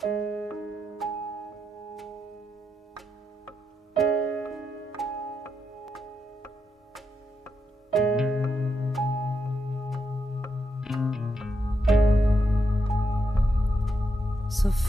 Så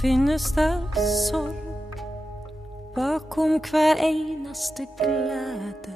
finnes det sorg bakom hver eneste glede.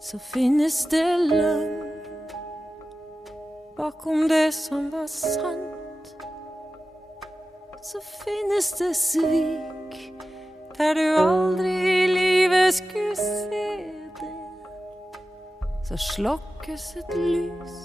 Så finnes det løgn bakom det som var sant. Så finnes det svik der du aldri i livet skulle se det. Så slokkes et lys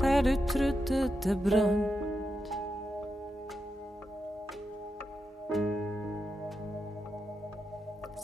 der du trodde det brant.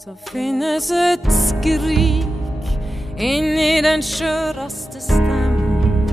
Så finnes et skrik inni den skjøreste stemmen.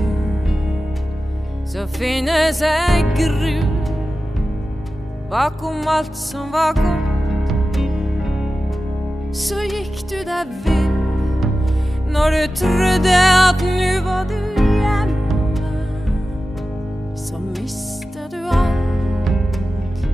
Så finnes ei gru bakom alt som var godt. Så gikk du deg vill når du trodde at nu var du hjemme. Så mister du alt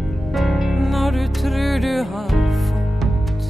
når du tror du har fått.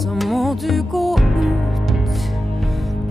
Så må du gå ut,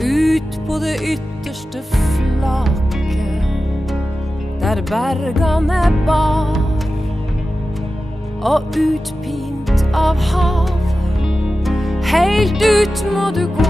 ut på det ytterste flaket, der bergene er bar og utpint av hav. Helt ut må du gå,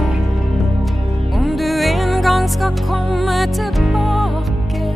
om du en gang skal komme tilbake,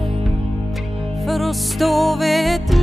for å stå ved et